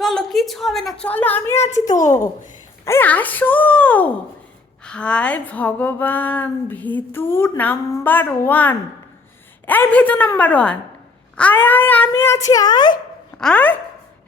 চলো, কিছু হবে না, চলো, আমি আছি তো। আরে, আসো। হায় ভগবান, ভিতু নাম্বার ওয়ান। এই ভিতু নাম্বার ওয়ান। আয় আয়, আমি আছি, আয় আয়।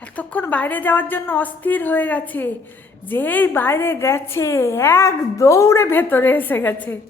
এতক্ষণ বাইরে যাওয়ার জন্য অস্থির হয়ে গেছে। যেই বাইরে গেছে, এক দৌড়ে ভেতরে এসে গেছে।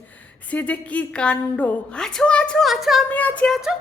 সে যে কি কাণ্ড। আছো আছো আছো, আমি আছি, আছো।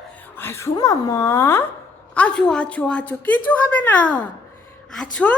আসো মামা। আছো আছো আছো, কিছু হবে না। আছো?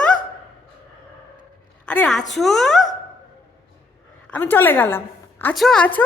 আরে আছো? আমি চলে গেলাম। আছো আছো?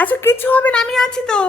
আছো, কিছু হবে না, আমি আছি তো।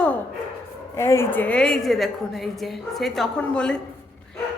এই যে এই যে দেখুন, এই যে, সেই তখন বলে,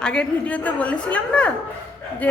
আগের ভিডিওতে বলেছিলাম না, যে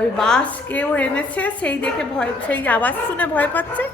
ওই বাস কেউ এনেছে, সেই দেখে ভয়, সেই আওয়াজ শুনে ভয় পাচ্ছে।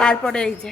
তারপরে এই যে,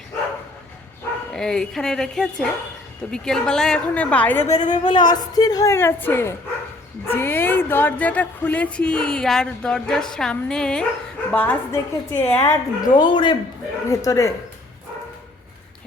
এইখানে রেখেছে। তো বিকেলবেলায় এখন বাইরে বেরোবে বলে অস্থির হয়ে গেছে। যেই দরজাটা খুলেছি আর দরজার সামনে বাস দেখেছে এক দৌড়ে ভেতরে,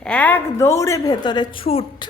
এক দৌড়ে ভেতরে ছুট।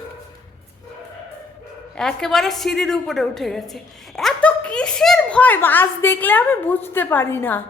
একেবারে সিঁড়ির উপরে উঠে গেছে। এত কিসের ভয়? বাস দেখলে আমি বুঝতে পারি না।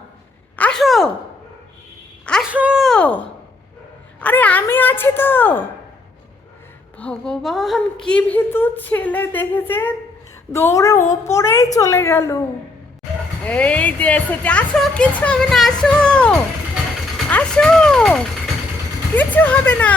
আসো আসো। আরে আমি আছি তো। ভগবান, কি ভীতু ছেলে দেখেছেন? দৌড়ে ওপরেই চলে গেল। এই যে এসেছে। আসো কিছু হবে না আসো। আসো। কিছু হবে না।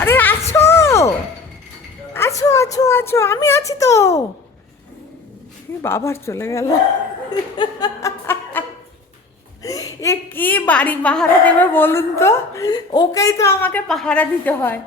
আরে আসো। আছো আছো আছো আমি আছি তো। বাবার চলে গেল। এ কি বাড়ি পাহারা দেবে বলুন তো? ওকেই তো আমাকে পাহারা দিতে হয়।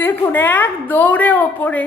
দেখুন এক দৌড়ে ওপরে।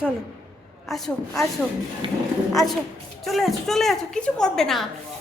চলো, আসো আসো আসো, চলে আসো চলে আসো, কিছু করবে না।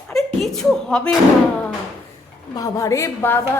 আরে কিছু হবে না। বাবা রে বাবা,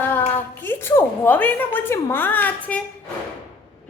কিছু হবে না বলছে মা আছে।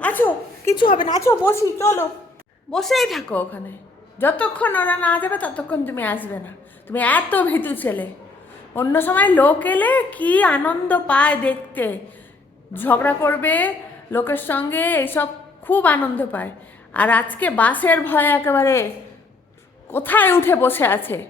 আছো কিছু হবে না আছো বসি, চলো। বসেই থাকো ওখানে। যতক্ষণ ওরা না যাবে, ততক্ষণ তুমি আসবে না। তুমি এত ভীতু ছেলে। অন্য সময় লোক এলে কি আনন্দ পায় দেখতে। ঝগড়া করবে, লোকের সঙ্গে এইসব খুব আনন্দ পায়। আর আজকে বাসের ভয়ে একেবারে কোথায় উঠে বসে আছে?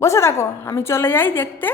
বসে থাকো, আমি চলে যাই দেখতে।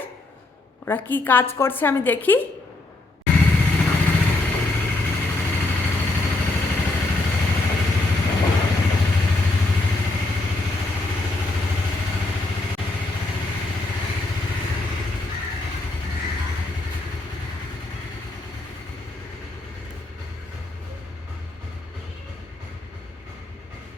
ওরা কি কাজ করছে আমি দেখি।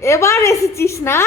এবার এসেছিস না?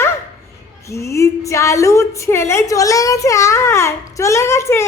কি চালু ছেলে চলে গেছে আর, চলে গেছে।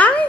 আয়,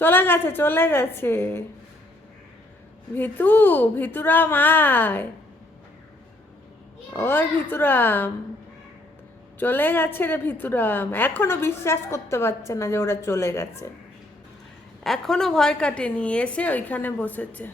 চলে গেছে চলে গেছে। ভিতু, ভিতুরাম, আয়। ওই ভিতুরাম, চলে গেছে রে ভিতুরাম। এখনও বিশ্বাস করতে পারছে না যে ওরা চলে গেছে। এখনও ভয় কাটেনি এসে ওইখানে বসেছে।